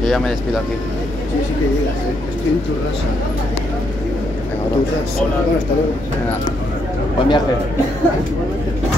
yo ya me despido aquí. Sí, sí que llegas, eh. Estoy en tu raza. Venga, Tu bro. raza. Bueno, hasta luego. Venga. Buen viaje.